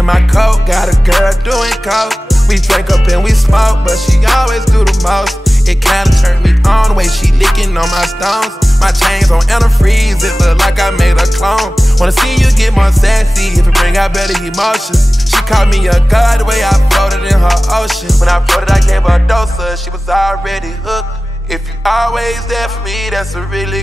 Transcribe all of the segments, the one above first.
in my coat. Got a girl doing coke. We drink up and we smoke, but she always do the most. It kinda turned me on the way she licking on my stones. My chains on antifreeze, it look like I made a clone. Wanna see you get more sassy if it bring out better emotions. She called me a god the way I floated in her ocean. When I floated, I gave her a dose of, she was already hooked. If you always there for me, that's a really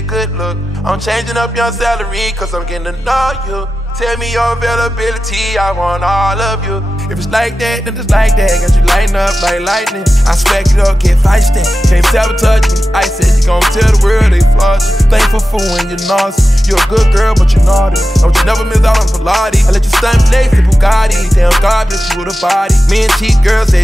good look. I'm changing up your salary, cause I'm getting to know you. Tell me your availability, I want all of you. If it's like that, then it's like that. Got you lighting up like lightning. I smack it up, get feisty. Can't sabotage me. I said you gon' tell the world they flaws. Thankful for when you're nauseous. You're a good girl, but you're naughty. Don't you never miss out on Pilates. I let you stunt flex in Bugatti. Damn God bless you with a body. Me and cheat girls, they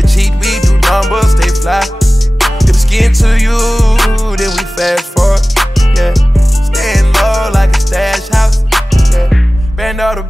cheat. We do numbers, they fly.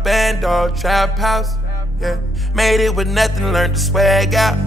Band dog, trap house. Yeah. Made it with nothing, learned to swag out.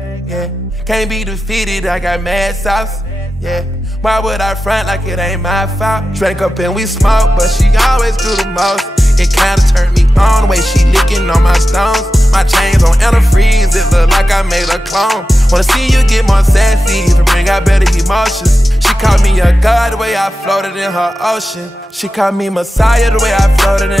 Yeah. Can't be defeated, I got mad sauce. Yeah. Why would I front like it ain't my fault? Drank up and we smoke, but she always do the most. It kinda turned me on the way she licking on my stones. My chains on antifreeze, it look like I made a clone. Wanna see you get more sassy, even bring out better emotions. She called me a god the way I floated in her ocean. She called me Messiah the way I floated in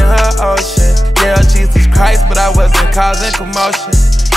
her ocean. Causing commotion.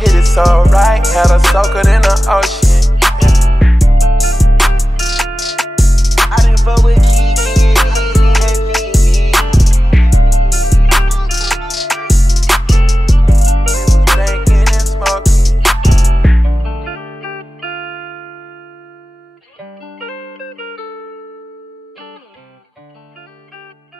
It so right, had her soaking in the ocean.